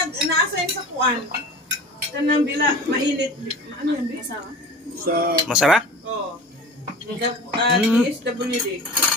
nag na-assign sa kuan. Tanang bila mainit. Ano yan, bila? Sa Masara? Oo. Uh, Hmm. DSWD.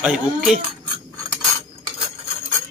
Ay, okay.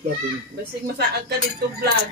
dating. Basig masaag ka dito vlog.